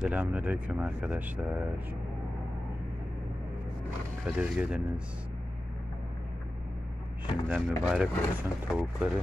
Selamünaleyküm arkadaşlar. Kadir geceniz şimdiden mübarek olsun. Tavukları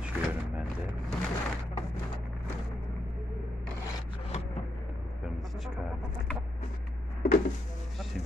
açıyorum ben de. Kırmızı çıkardık. Şimdi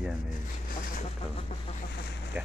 yem vereceğiz. Bakalım. Gel.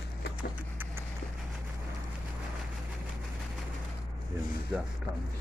Yemimiz az kalmış.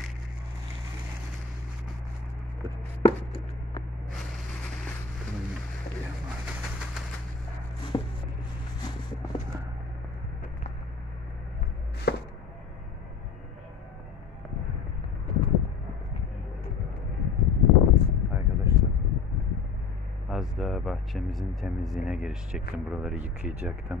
Az daha bahçemizin temizliğine girişecektim. Buraları yıkayacaktım.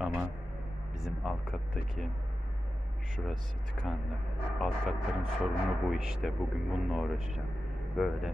Ama bizim alt kattaki şurası tıkandı. Alt katların sorunu bu işte. Bugün bununla uğraşacağım. Böyle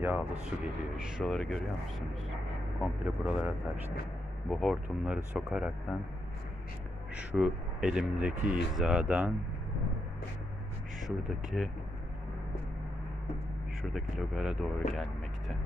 yağlı su geliyor. Şuraları görüyor musunuz? Komple buralara taştı. Bu hortumları sokaraktan şu elimdeki hizadan şuradaki şuradaki logara doğru gelmekte.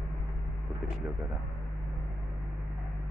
Buradaki logara.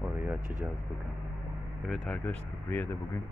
Orayı açacağız bugün. Evet arkadaşlar buraya da bugün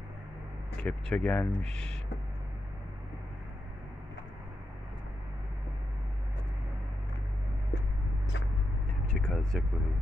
kepçe gelmiş. Kepçe kazacak burayı.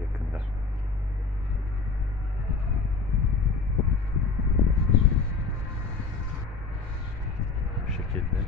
Yakında. Bu şekilde.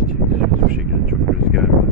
Çiçeklerimiz bu şekilde çok rüzgar var.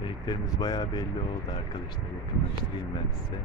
Deliklerimiz bayağı belli oldu arkadaşlar. Yakınlaştırayım ben size.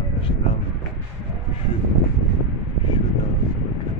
Anlaşılan şu şu dağda bakın.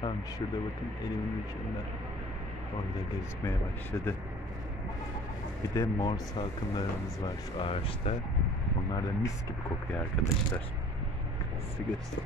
Tam şurada bakın elimin ucunda. Orada gözükmeye başladı. Bir de mor salkımlarımız var şu ağaçta. Onlar da mis gibi kokuyor arkadaşlar. Size göster.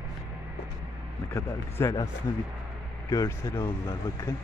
Ne kadar güzel aslında bir görsel oldular bakın.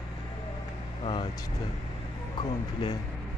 Ağaçta komple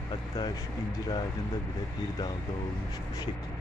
hatta şu incir ağacında bile bir dalda olmuş bu şekil.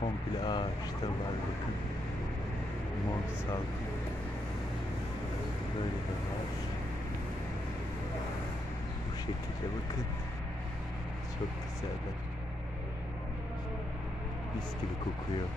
Komple ağaçta var bakın. Mor salkım. Böyle de var. Bu şekilde bakın. Çok güzeller. Mis gibi kokuyor.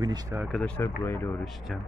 Bugün işte arkadaşlar burayla uğraşacağım.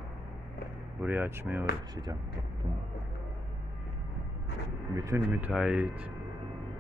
Burayı açmaya uğraşacağım. Bütün müteahhit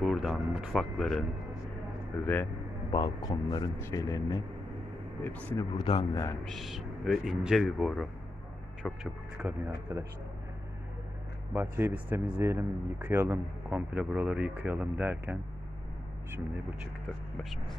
buradan mutfakların ve balkonların şeylerini hepsini buradan vermiş. Ve ince bir boru. Çok çabuk tıkanıyor arkadaşlar. Bahçeyi biz temizleyelim, yıkayalım, komple buraları yıkayalım derken şimdi bu çıktı başımıza.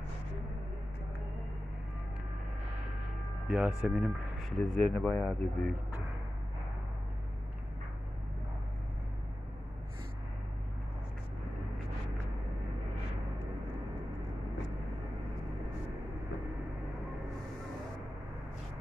Yasemin'in filizlerini bayağı bir büyüttü.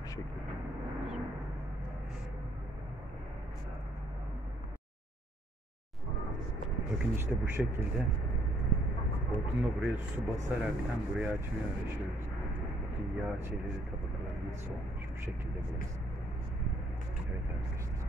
Bu. Bakın işte bu şekilde hortumla buraya su basaraktan buraya açmaya uğraşıyoruz. Bakın yağ şeyleri tabakaları nasıl olmuş bu şekilde burası. Evet arkadaşlar.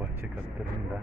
Bahçe katlarının da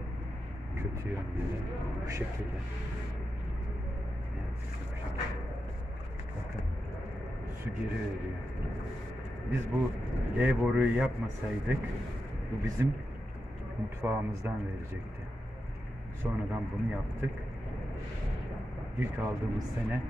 kötü yönleri bu şekilde. Bakın su geri veriyor. Biz bu L boruyu yapmasaydık bu bizim mutfağımızdan verecekti. Sonradan bunu yaptık. İlk aldığımız sene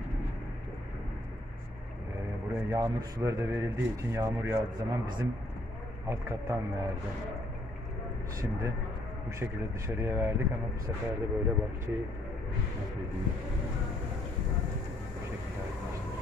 yağmur suları da verildiği için yağmur yağdığı zaman bizim alt kattan verdi. Şimdi bu şekilde dışarıya verdik ama bu sefer de böyle bahçeyi mahvediyor. Bu şekilde arkadaşlar.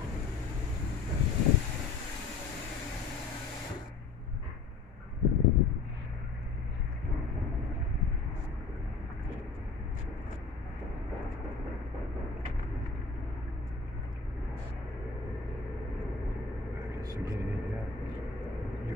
su geliyor.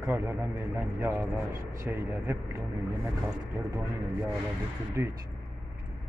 Yukarıdan verilen yağlar, şeyler hep donuyor. Yemek artıkları donuyor. Yağlar döküldüğü için.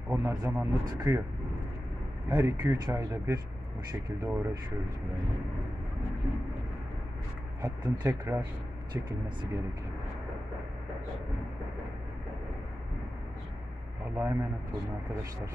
Onlar zamanla tıkıyor. Her 2-3 ayda bir bu şekilde uğraşıyoruz burayla. Hattın tekrar çekilmesi gerekiyor. Allah'a emanet olun arkadaşlar.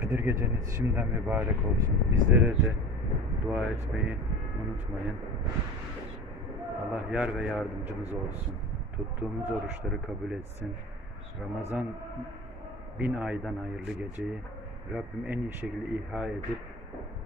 Kadir geceniz şimdiden mübarek olsun. Bizlere de dua etmeyi unutmayın. Allah yar ve yardımcımız olsun. Tuttuğumuz oruçları kabul etsin. Ramazan bin aydan hayırlı geceyi Rabbim en iyi şekilde ihya edip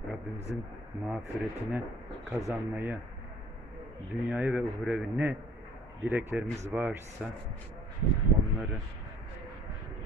Rabbimizin mağfiretine kazanmayı dünyayı ve uhurevi ne dileklerimiz varsa onları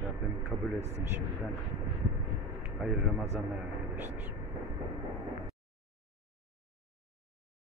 Rabbim kabul etsin şimdiden. Hayırlı Ramazanlar arkadaşlar.